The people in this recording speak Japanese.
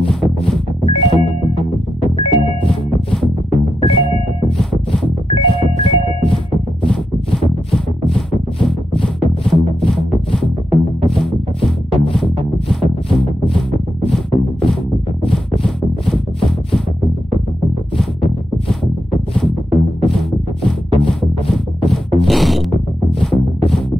思う。